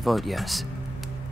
vote yes.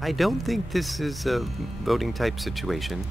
I don't think this is a voting type situation.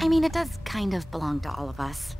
I mean, it does kind of belong to all of us.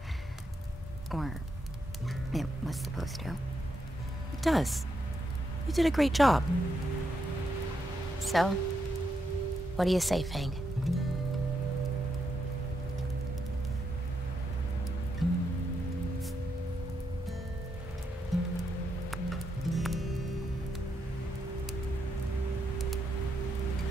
Or it was supposed to. It does. You did a great job. So, what do you say, Fang?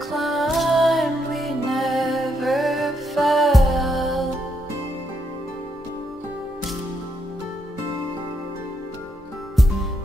Climbed, we never fell.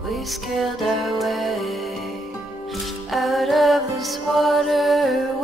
We scaled our way out of this water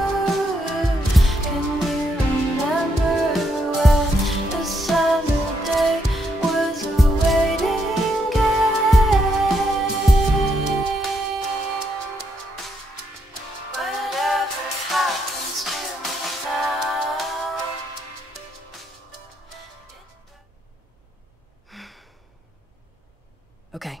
Okay.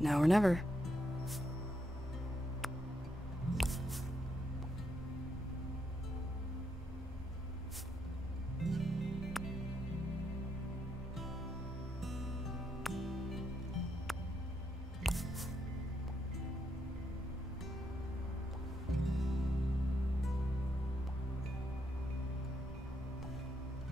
Now or never.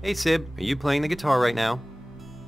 Hey Sib, are you playing the guitar right now?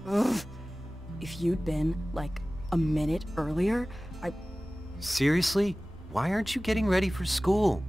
Ugh. If you'd been, like, a minute earlier, I... Seriously? Why aren't you getting ready for school?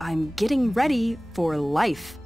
I'm getting ready for life.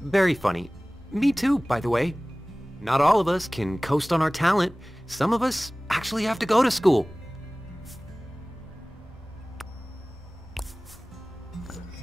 Very funny. Me too, by the way. Not all of us can coast on our talent. Some of us actually have to go to school.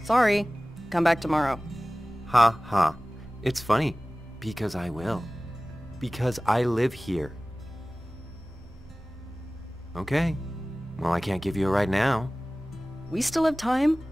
Sorry. Come back tomorrow. Ha ha. It's funny. Because I will. Because I live here. Okay. Well, I can't give you a right now. We still have time?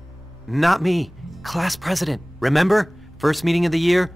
Not me. Class president. Remember? First meeting of the year?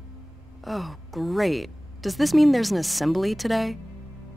Oh, great. Does this mean there's an assembly today?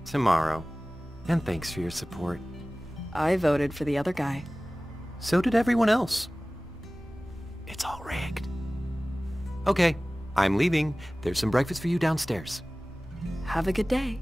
Tomorrow. And thanks for your support. I voted for the other guy. So did everyone else. Rigged. Okay, I'm leaving. There's some breakfast for you downstairs. Have a good day.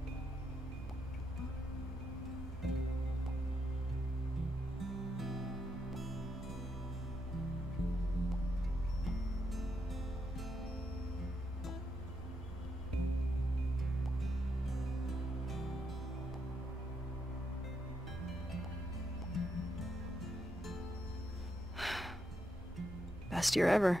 Best year ever.